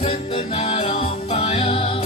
set the night on fire.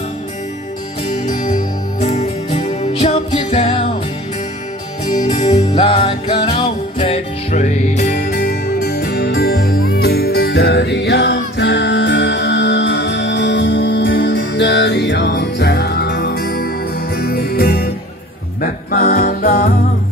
Chop you down like an old dead tree. Dirty old town, dirty old town. Met my love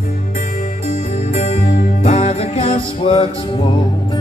by the gasworks wall.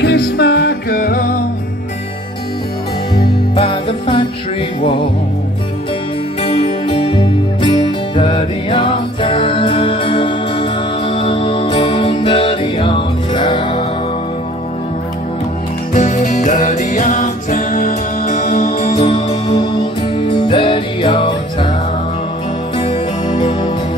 Kiss my girl by the factory wall.